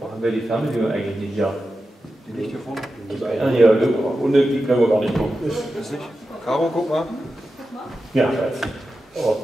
Wo haben wir die Fernbedienung eigentlich nicht hier? Die liegt hier vorne. Ja, hier, ohne die können wir gar nicht gucken. Ist nicht? Caro, guck mal. Ja, scheiße. Oh,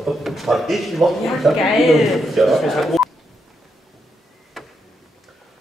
hab ich gemacht. Ja, geil. Ja.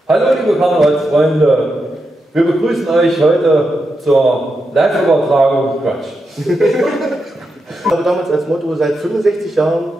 Hallo liebe Karnevalsfreunde, wir begrüßen euch heute zur Live-Übertragung. Quatsch. Ich habe damals als Motto seit 65 Jahren.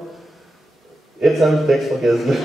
Jetzt habe ich den Text vergessen.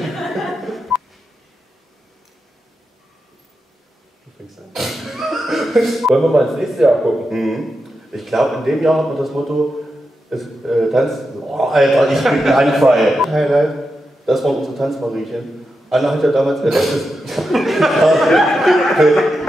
Fängst an. Wollen wir mal ins nächste Jahr gucken? Mhm. Ich glaube, in dem Jahr hat man das Motto, es äh, tanzt. Oh, Alter, ich krieg einen Anfall. Highlight, das waren unsere Tanzmariechen. Anna hat ja damals erlebt,